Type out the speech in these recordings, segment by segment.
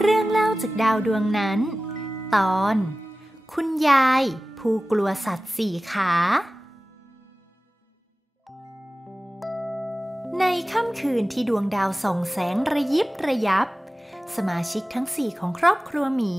เรื่องเล่าจากดาวดวงนั้น ตอน คุณยาย ผู้กลัวสัตว์สี่ขา ในค่ำคืนที่ดวงดาวส่องแสงระยิบระยับ สมาชิกทั้งสี่ของครอบครัวหมี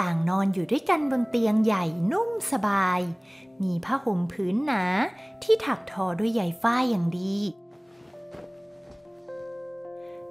ต่างนอนอยู่ด้วยกันบนเตียงใหญ่นุ่มสบาย มีผ้าห่มผืนหนาที่ถักทอด้วยใยฝ้ายอย่างดี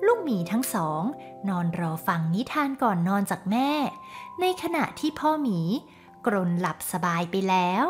ลูกหมีทั้งสอง นอนรอฟังนิทานก่อนนอนจากแม่ ในขณะที่พ่อหมี กรนหลับสบายไปแล้ว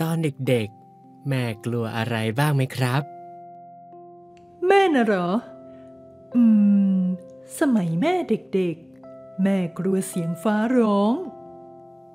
ตอนเด็กๆ แม่กลัวอะไรบ้างไหมครับ แม่น่ะเหรอ อืม สมัยแม่เด็กๆ แม่กลัวเสียงฟ้าร้อง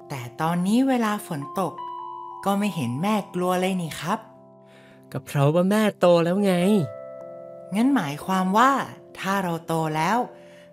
แต่ตอนนี้เวลาฝนตก ก็ไม่เห็นแม่กลัวเลยนี่ครับ ก็เพราะว่าแม่โตแล้วไง งั้นหมายความว่า ถ้าเราโตแล้ว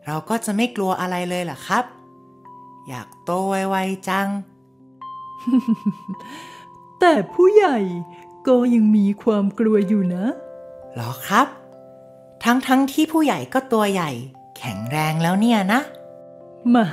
เราก็จะไม่กลัวอะไรเลยเหรอครับ อยากโตไวๆจัง แต่ผู้ใหญ่ก็ยังมีความกลัวอยู่นะหรอครับ ทั้งๆทที่ผู้ใหญ่ก็ตัวใหญ่ แข็งแรงแล้วเนี่ยนะ มา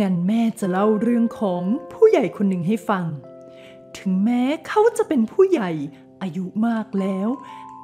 งั้นแม่จะเล่าเรื่องของผู้ใหญ่คนหนึ่งให้ฟัง ถึงแม้เขาจะเป็นผู้ใหญ่อายุมากแล้ว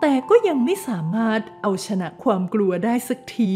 แต่ก็ยังไม่สามารถเอาชนะความกลัวได้สักที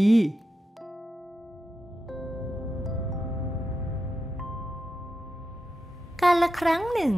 การละครั้งหนึ่ง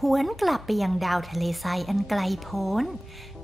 หวนกลับไปยังดาวทะเลทรายอันไกลโพ้น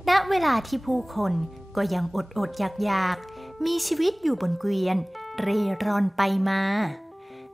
ณ เวลาที่ผู้คนก็ยังอดอดอยากอยากๆมีชีวิตอยู่บนเกวียน เร่ร่อนไปมา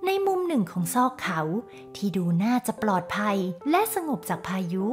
ในมุมหนึ่งของซอกเขาที่ดูน่าจะปลอดภัยและสงบจากพายุ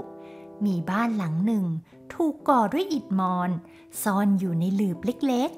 มีบ้านหลังหนึ่ง ถูกก่อด้วยอิฐมอน ซ่อนอยู่ในหลืบเล็ก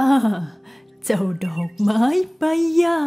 อ่าเจ้าดอกไม้ใบหญ้า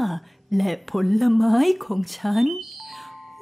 และผลไม้ของฉัน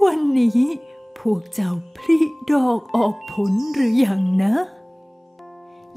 วันนี้พวกเจ้าพริดอกออกผลหรืออยังนะ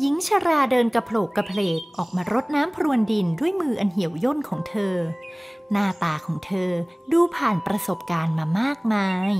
หญิงชราเดินกระโผลกกระเพลกออกมารดน้ำพรวนดินด้วยมืออันเหี่ยวย่นของเธอ หน้าตาของเธอดูผ่านประสบการณ์มามากมาย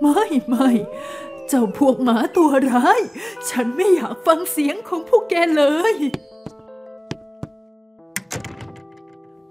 ไม่ไม่เจ้าพวกหมาตัวร้าย ฉันไม่อยากฟังเสียงของพวกแกเลย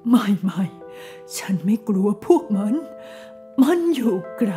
ไม่ไม่ฉันไม่กลัวพวกมัน มันอยู่ไกล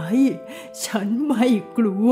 ฉันไม่กลัว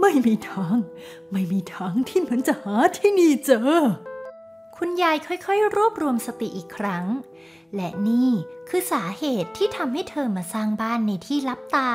ไม่มีทาง ไม่มีทางที่มันจะหาที่นี่เจอ คุณยายค่อยๆ รวบรวมสติอีกครั้ง และนี่คือสาเหตุที่ทำให้เธอมาสร้างบ้านในที่ลับตา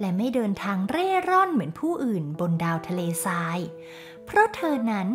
และไม่เดินทางเร่ร่อนเหมือนผู้อื่นบนดาวทะเลทราย เพราะเธอนั้น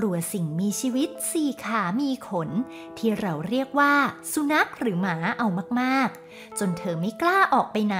กลัวสิ่งมีชีวิตสี่ขามีขน ที่เราเรียกว่า สุนัขหรือหมาเอามากๆ จนเธอไม่กล้าออกไปไหน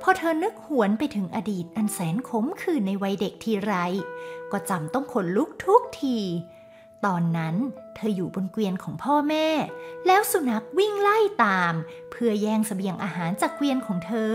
พอเธอนึกหวนไปถึงอดีตอันแสนขมขื่นในวัยเด็กทีไร ก็จำต้องขนลุกทุกที ตอนนั้นเธออยู่บนเกวียนของพ่อแม่ แล้วสุนัขวิ่งไล่ตาม เพื่อแย่งเสบียงอาหารจากเกวียนของเธอ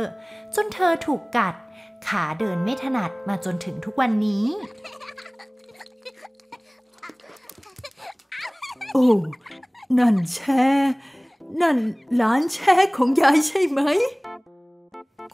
จนเธอถูกกัด ขาเดินไม่ถนัดมาจนถึงทุกวันนี้ โอ้ นั่นแช่ นั่นหลานแช่ของยายใช่ไหม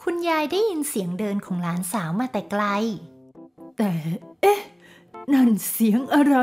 คุณยายได้ยินเสียงเดินของหลานสาวมาแต่ไกล แต่ เอ๊ะ นั่นเสียงอะไร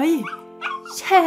แช่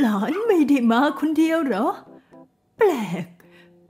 หลานไม่ได้มาคนเดียวเหรอ แปลก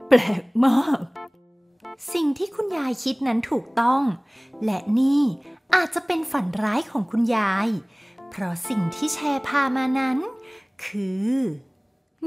แปลกมาก สิ่งที่คุณยายคิดนั้นถูกต้อง และนี่อาจจะเป็นฝันร้ายของคุณยาย เพราะสิ่งที่แชร์พามานั้น คือ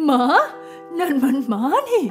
หมานั่นมันหมานี่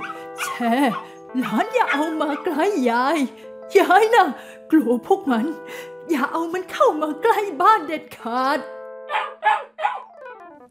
แช่หลานอย่าเอามาใกล้ยายยายนะ่ะกลัวพวกมัน อย่าเอามันเข้ามาใกล้บ้านเด็ดขาด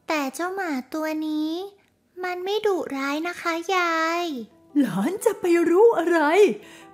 แต่เจ้าหมาตัวนี้ มันไม่ดุร้ายนะคะยาย หลานจะไปรู้อะไร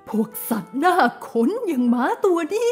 พวกสัตว์หน้าขนอย่างหมาตัวนี้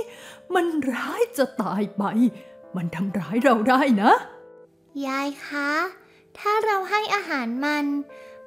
มันร้ายจะตายไป มันทำร้ายเราได้นะ ยายคะ ถ้าเราให้อาหารมัน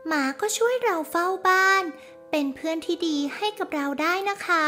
หมาก็ช่วยเราเฝ้าบ้าน เป็นเพื่อนที่ดีให้กับเราได้นะคะ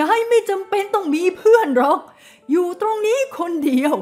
ยายไม่จำเป็นต้องมีเพื่อนหรอก อยู่ตรงนี้คนเดียว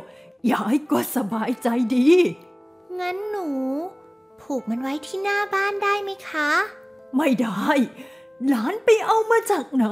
ยายก็สบายใจดี งั้นหนู ผูกมันไว้ที่หน้าบ้านได้ไหมคะ ไม่ได้ หลานไปเอามาจากไหน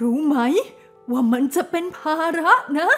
รู้ไหมว่ามันจะเป็นภาระนะ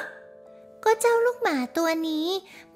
ก็เจ้าลูกหมาตัวนี้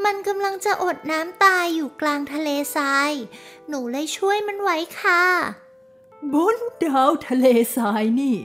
มันกำลังจะอดน้ำตายอยู่กลางทะเลทราย หนูเลยช่วยมันไว้ค่ะ บนดาวทะเลทรายนี่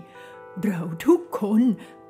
เราทุกคน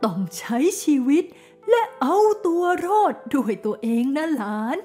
ต้องใช้ชีวิต และเอาตัวรอดด้วยตัวเองนะหลาน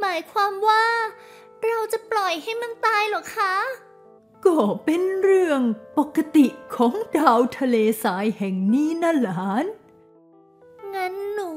หมายความว่า เราจะปล่อยให้มันตายเหรอคะก็เป็นเรื่องปกติของดาวทะเลทรายแห่งนี้นะหลาน งั้นหนู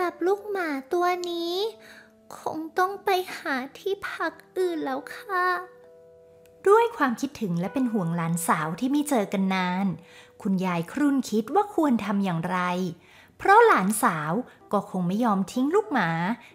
กับลูกหมาตัวนี้ คงต้องไปหาที่พักอื่นแล้วค่ะ ด้วยความคิดถึงและเป็นห่วงหลานสาวที่ไม่เจอกันนาน คุณยายครุ่นคิดว่าควรทำอย่างไร เพราะหลานสาวก็คงไม่ยอมทิ้งลูกหมา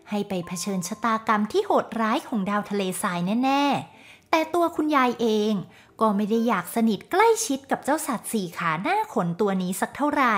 ให้ไปเผชิญชะตากรรมที่โหดร้ายของดาวทะเลทรายแน่ๆ แต่ตัวคุณยายเองก็ไม่ได้อยากสนิทใกล้ชิดกับเจ้าสัตว์สี่ขาหน้าขนตัวนี้สักเท่าไหร่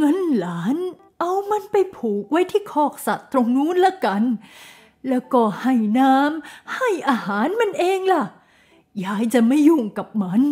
งั้นหลานเอามันไปผูกไว้ที่คอกสัตว์ตรงนู้นละกัน แล้วก็ให้น้ำให้อาหารมันเองล่ะ ยายจะไม่ยุ่งกับมัน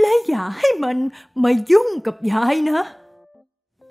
และอย่าให้มันมายุ่งกับยายนะ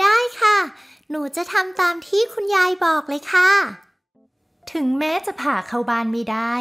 ได้ค่ะ หนูจะทำตามที่คุณยายบอกเลยค่ะ ถึงแม้จะผ่าเข้าบ้านไม่ได้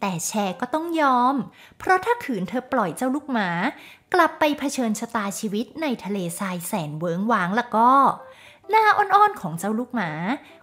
แต่แชร์ก็ต้องยอม เพราะถ้าขืนเธอปล่อยเจ้าลูกหมา กลับไปเผชิญชะตาชีวิตในทะเลทรายแสนเวิงวางแล้วก็ หน้าอ่อนๆของเจ้าลูกหมา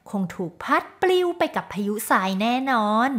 คงถูกพัดปลิวไปกับพายุทรายแน่นอน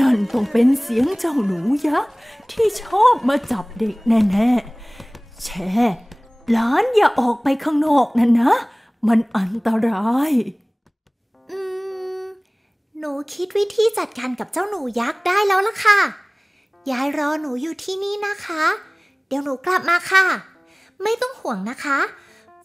นั่นต้องเป็นเสียงเจ้าหนูยักษ์ที่ชอบมาจับเด็กแน่ๆ แช่ หลานอย่าออกไปข้างนอกนั่นนะ มันอันตราย หนูคิดวิธีจัดการกับเจ้าหนูยักษ์ได้แล้วล่ะค่ะ ยายรอหนูอยู่ที่นี่นะคะ เดี๋ยวหนูกลับมาค่ะ ไม่ต้องห่วงนะคะ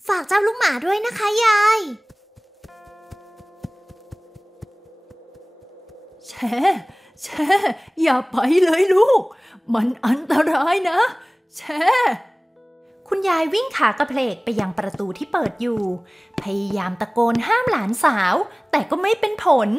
ฝากเจ้าลูกหมาด้วยนะคะยาย แช่ แช่ อย่าไปเลยลูก มันอันตรายนะ แช่คุณยายวิ่งขากระเพลกไปยังประตูที่เปิดอยู่ พยายามตะโกนห้ามหลานสาว แต่ก็ไม่เป็นผล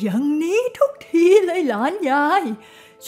อย่างนี้ทุกทีเลยหลานยาย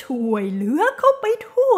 ช่วยเหลือเขาไปทั่ว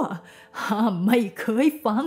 ห้ามไม่เคยฟัง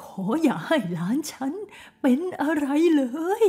ขออย่าให้หลานฉันเป็นอะไรเลย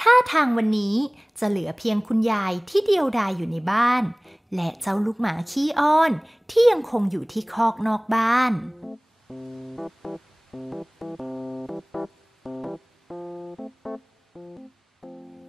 ท่าทางวันนี้จะเหลือเพียงคุณยายที่เดียวดายอยู่ในบ้าน และเจ้าลูกหมาขี้อ้อนที่ยังคงอยู่ที่คอกนอกบ้าน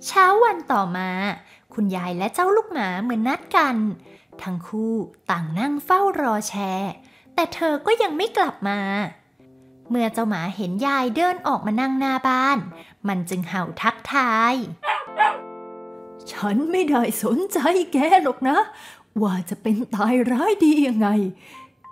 เช้าวันต่อมา คุณยายและเจ้าลูกหมาเหมือนนัดกัน ทั้งคู่ต่างนั่งเฝ้ารอแชร์ แต่เธอก็ยังไม่กลับมา เมื่อเจ้าหมาเห็นยายเดินออกมานั่งหน้าบ้าน มันจึงเห่าทักทาย ฉันไม่ได้สนใจแกหรอกนะ ว่าจะเป็นตายร้ายดียังไง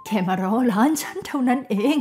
แค่มารอหลานฉันเท่านั้นเอง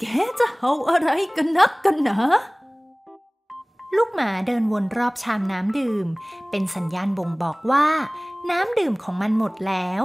แกจะเห่าอะไรกันนักกันหนา ลูกหมาเดินวนรอบชามน้ำดื่ม เป็นสัญญาณบ่งบอกว่า น้ำดื่มของมันหมดแล้ว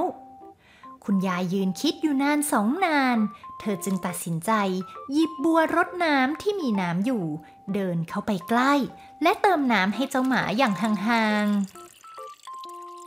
คุณยายยืนคิดอยู่นานสองนาน เธอจึงตัดสินใจ หยิบบัวรดน้ำที่มีน้ำอยู่ เดินเข้าไปใกล้ และเติมน้ำให้เจ้าหมาอย่างห่าง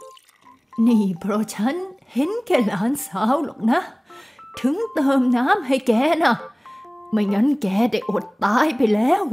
ๆ นี่เพราะฉันเห็นแกหลานสาวหรอกนะ ถึงเติมน้ำให้แกนะไม่งั้นแกได้อดตายไปแล้ว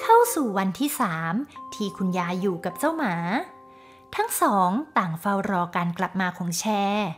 เข้าสู่วันที่สามที่คุณยายอยู่กับเจ้าหมา ทั้งสองต่างเฝ้ารอการกลับมาของแชร์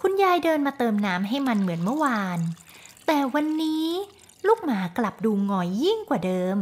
คุณยายเดินมาเติมน้ำให้มันเหมือนเมื่อวาน แต่วันนี้ลูกหมากลับดูหงอยยิ่งกว่าเดิม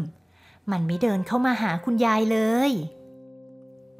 มันไม่เดินเข้ามาหาคุณยายเลย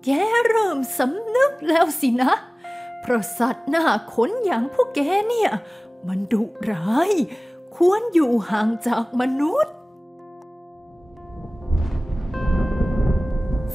แกเริ่มสำนึกแล้วสินะ เพราะสัตว์หน้าขนอย่างพวกแกเนี่ย มันดุร้าย ควรอยู่ห่างจากมนุษย์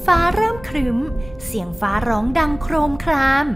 ฟ้าเริ่มครึ้ม เสียงฟ้าร้องดังโครมคราม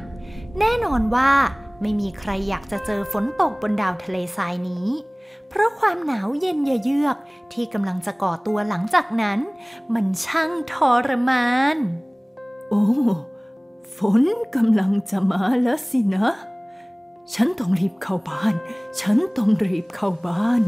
แน่นอนว่าไม่มีใครอยากจะเจอฝนตกบนดาวทะเลทรายนี้ เพราะความหนาวเย็นเยือกที่กำลังจะก่อตัวหลังจากนั้น มันช่างทรมาน โอ้ ฝนกำลังจะมาแล้วสินะ ฉันต้องรีบเข้าบ้าน ฉันต้องรีบเข้าบ้าน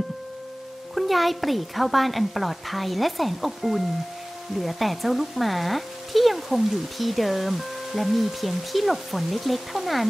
คุณยายปรีเข้าบ้านอันปลอดภัยและแสนอบอุ่น เหลือแต่เจ้าลูกหมาที่ยังคงอยู่ที่เดิม และมีเพียงที่หลบฝนเล็กๆ เท่านั้น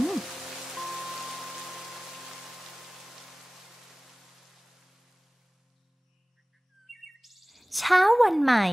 เช้าวันใหม่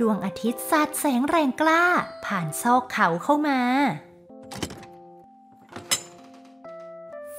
ดวงอาทิตย์สาดแสงแรงกล้า ผ่านซอกเขาเข้ามา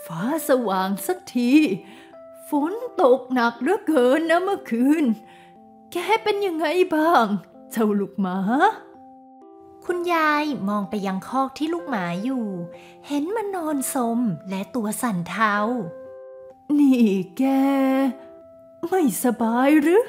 ฟ้าสว่างสักที ฝนตกหนักเหลือเกินนะเมื่อคืน แกเป็นยังไงบ้าง เจ้าลูกหมา คุณยายมองไปยังคอกที่ลูกหมาอยู่ เห็นมันนอนสมและตัวสั่นเทา นี่แก ไม่สบายหรือ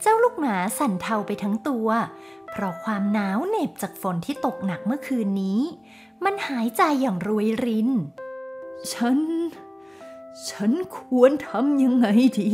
เจ้าลูกหมาสั่นเทาไปทั้งตัว เพราะความหนาวเหน็บจากฝนที่ตกหนักเมื่อคืนนี้ มันหายใจอย่างรวยริน ฉัน ฉันควรทำยังไงดี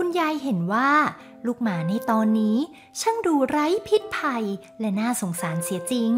คุณยายเห็นว่า ลูกหมาในตอนนี้ช่างดูไร้พิษภัยและน่าสงสารเสียจริง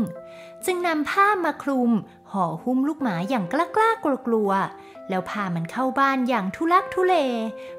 จึงนำผ้ามาคลุม ห่อหุ้มลูกหมาอย่างกล้ากล้ากลัวๆแล้วพามันเข้าบ้านอย่างทุลักทุเล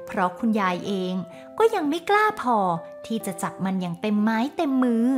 เพราะคุณยายเองก็ยังไม่กล้าพอที่จะจับมันอย่างเต็มไม้เต็มมือ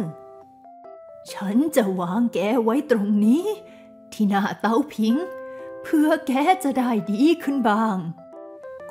ฉันจะวางแกไว้ตรงนี้ ที่หน้าเตาผิง เพื่อแกจะได้ดีขึ้นบ้าง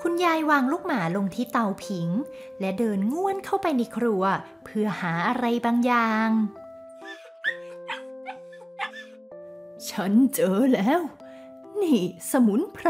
คุณยายวางลูกหมาลงที่เตาผิง และเดินง่วนเข้าไปในครัว เพื่อหาอะไรบางอย่าง ฉันเจอแล้ว นี่สมุนไพร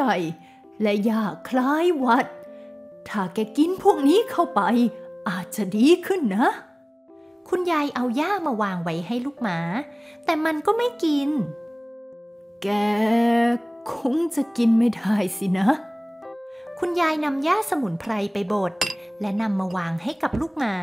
และยาคล้ายวัด ถ้าแกกินพวกนี้เข้าไป อาจจะดีขึ้นนะ คุณยายเอาย่ามาวางไว้ให้ลูกหมา แต่มันก็ไม่กิน แกคงจะกินไม่ได้สินะ คุณยายนำย่าสมุนไพรไปบด และนำมาวางให้กับลูกหมา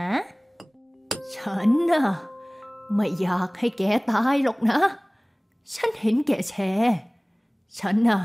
ฉันน่ะไม่อยากให้แกตายหรอกนะ ฉันเห็นแกแชร์ฉันน่ะ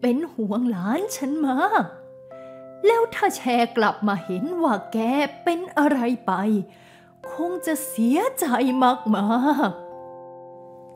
เป็นห่วงหลานฉันมาก แล้วถ้าแชร์กลับมาเห็นว่าแกเป็นอะไรไป คงจะเสียใจมากๆ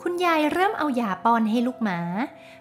คุณยายเริ่มเอายาป้อนให้ลูกหมา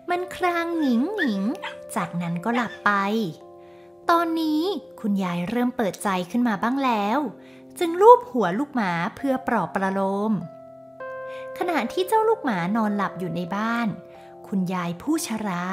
มันครางหงิงหงิง จากนั้นก็หลับไป ตอนนี้คุณยายเริ่มเปิดใจขึ้นมาบ้างแล้ว จึงลูบหัวลูกหมาเพื่อปลอบประโลม ขณะที่เจ้าลูกหมานอนหลับอยู่ในบ้าน คุณยายผู้ชรา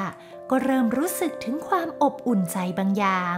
ก็เริ่มรู้สึกถึงความอบอุ่นใจบางอย่าง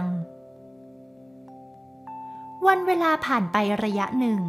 วันเวลาผ่านไประยะหนึ่ง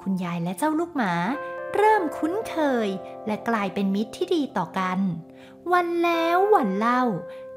คุณยายและเจ้าลูกหมา เริ่มคุ้นเคย และกลายเป็นมิตรที่ดีต่อกัน วันแล้ววันเล่า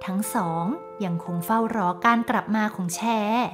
ทั้งสองยังคงเฝ้ารอการกลับมาของแชร์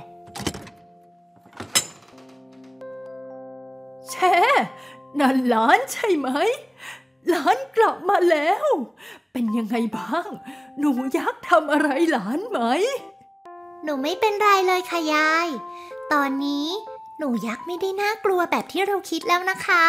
แช่นั่นหลานใช่ไหมหลานกลับมาแล้ว เป็นยังไงบ้าง หนูยักษ์ทำอะไรหลานไหม หนูไม่เป็นไรเลยค่ะยาย ตอนนี้หนูยักษ์ไม่ได้น่ากลัวแบบที่เราคิดแล้วนะคะ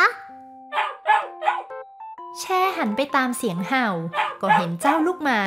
แช่หันไปตามเสียงเห่า ก็เห็นเจ้าลูกหมา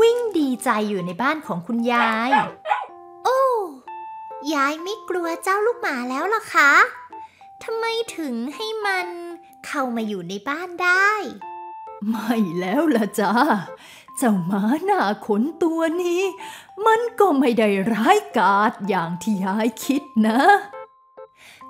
วิ่งดีใจอยู่ในบ้านของคุณยาย โอ้ยายไม่กลัวเจ้าลูกหมาแล้วเหรอคะทำไมถึงให้มันเข้ามาอยู่ในบ้านได้ ไม่แล้วล่ะจ้าเจ้าหมาหน้าขนตัวนี้ มันก็ไม่ได้ร้ายกาจอย่างที่ยายคิดนะ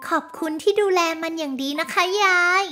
ขอบคุณที่ดูแลมันอย่างดีนะคะยาย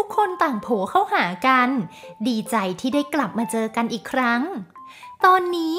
ทุกคนต่างโผเข้าหากัน ดีใจที่ได้กลับมาเจอกันอีกครั้ง ตอนนี้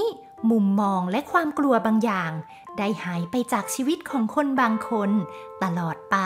มุมมองและความกลัวบางอย่าง ได้หายไปจากชีวิตของคนบางคน ตลอดไป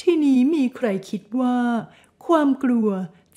ที่นี้มีใครคิดว่า ความกลัว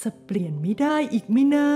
จะเปลี่ยนไม่ได้อีกไหมนะ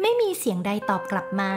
ไม่มีเสียงใดตอบกลับมา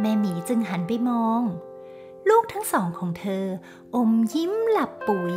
แม่หมีจึงหันไปมอง ลูกทั้งสองของเธอ อมยิ้มหลับปุ๋ย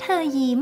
เธอยิ้ม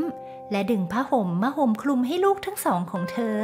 และดึงผ้าห่มมาห่มคลุมให้ลูกทั้งสองของเธอ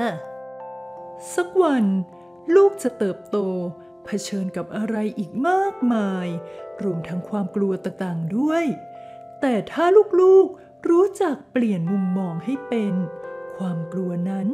สักวัน ลูกจะเติบโตเผชิญกับอะไรอีกมากมาย รวมทั้งความกลัวต่างๆด้วย แต่ถ้าลูกๆรู้จักเปลี่ยนมุมมองให้เป็น ความกลัวนั้น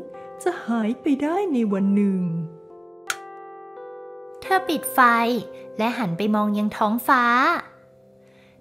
จะหายไปได้ในวันหนึ่ง เธอปิดไฟ และหันไปมองยังท้องฟ้า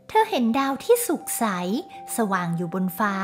เธอเห็นดาวที่สุกใส สว่างอยู่บนฟ้า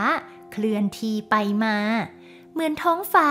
เคลื่อนที่ไปมา เหมือนท้องฟ้า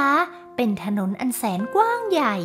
เป็นถนนอันแสนกว้างใหญ่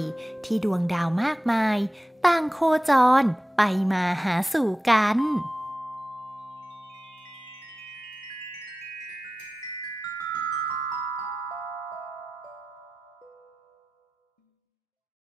ที่ดวงดาวมากมาย ต่างโคจรไปมาหาสู่กัน